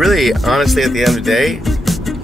really, honestly, at the end of the day,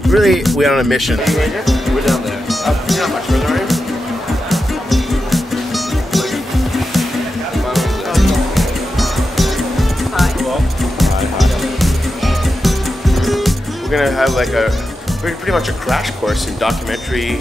really, we're on a mission. We're down there. Uh, you're not much further, are you? We're gonna have like a pretty, pretty much a crash course in documentary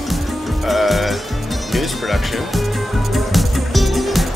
uh, news production.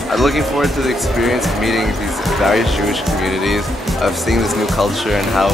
I'm looking forward to the experience of meeting these various Jewish communities, of seeing this new culture and how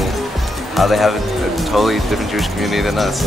how they have a, a totally different Jewish community than us.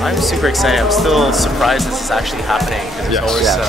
I'm super excited. I'm still surprised this is actually happening because it's Yes. always Yeah.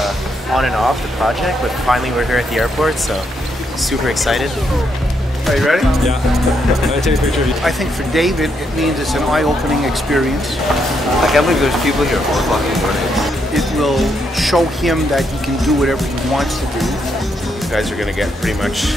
uh, on and off the project, but finally we're here at the airport, so super excited. Are you ready? Yeah. I take a picture of you? I think for David, it means it's an eye-opening experience. I can't believe there's people here at 4 o'clock in the morning. It will show him that he can do whatever he wants to do. You guys are gonna get pretty much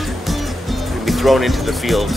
be thrown into the field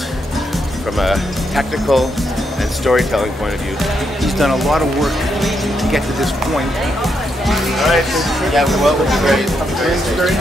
from a technical and storytelling point of view. He's done a lot of work to get to this point. All right. Yeah, well, we'll be very, very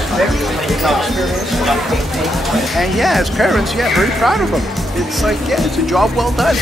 And yeah, as parents, yeah, very proud of him. It's like, yeah, it's a job well done.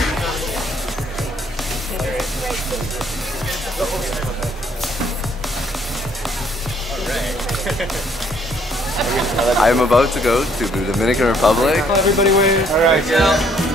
I am about to go to the Dominican Republic. Everybody wave. All right.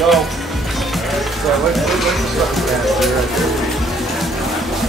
Go. So what, what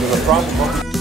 is the problem?